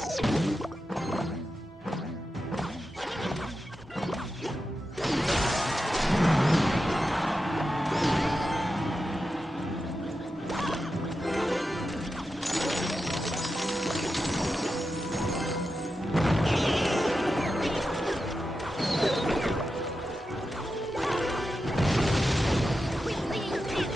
Ah!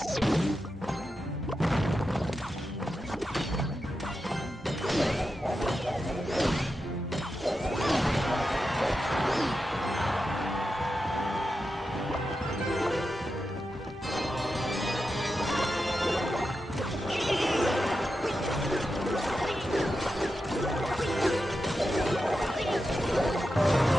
You